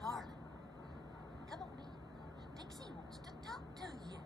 darling. Come on in. Dixie wants to talk to you.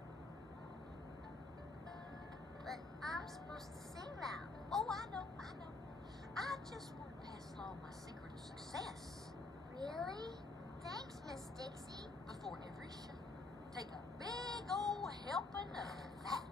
But I'm supposed to sing now. Oh, I know, I know. I just want to pass along my secret of success. Really? Thanks, Miss Dixie. Before every show, take a big old helping of that.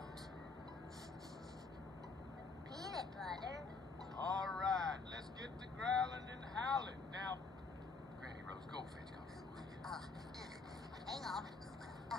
Peanut butter. All right, let's get to growling and howling. Now, Granny Rose, go fetch coffee. Uh, hang on. Uh,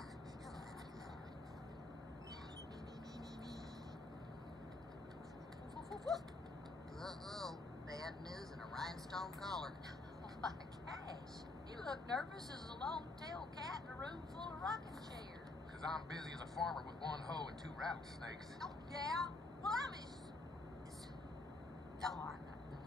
Uh-oh, bad news and collar. Oh my gosh. You look nervous as a long-tailed cat in a room full of rocking chairs. Because I'm busy as a farmer with one hoe and two rattlesnakes. Oh, yeah? Well, I'm as... as... Darn, nothing.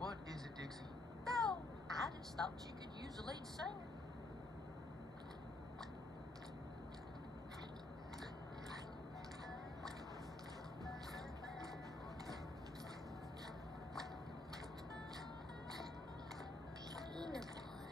What is it, Dixie? No, I just thought you could use a lead singer.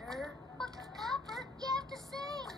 Butter. But Copper, you have to sing.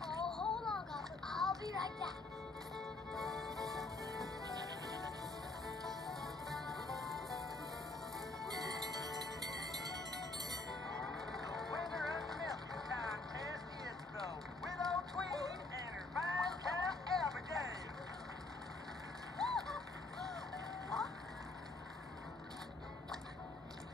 Oh, hold on, Copper. I'll be right back.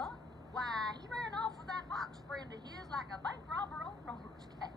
That little pup? Why, he ran off with that fox friend of his like a bank robber on roller case.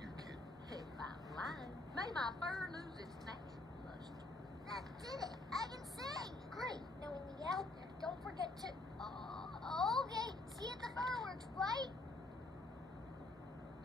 You're kidding. If I'm lying, may my fur lose its natural luster. That did it. I can sing. Great. Now when we get out there, don't forget to. Oh, okay. See you at the fireworks, right?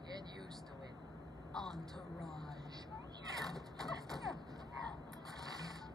Get used to it. Entourage.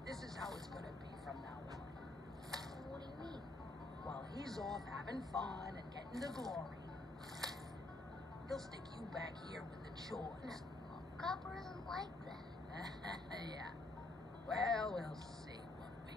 This is how it's gonna be from now on. What do you mean? While off having fun and getting the glory, They'll stick you back here with the chores. Copper isn't like that. yeah. Well, we'll see, won't we?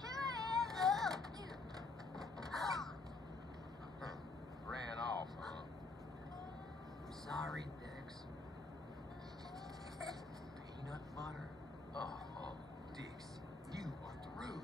Here I am. Oh, Ran off, huh? Sorry, Dix. Peanut butter? Oh, oh, Dix, you are through.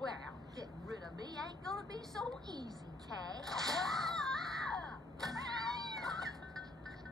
Well, getting rid of me ain't gonna be so easy, Cash.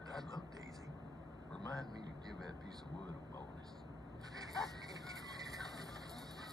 Bad luck, Daisy. Remind me to give that piece of wood a bonus.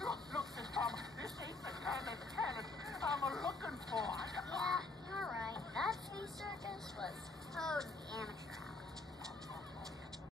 Look, look, Miss Palmer, this ain't the kind of talent I'm looking for. yeah, you're right. That flea circus was totally amateur.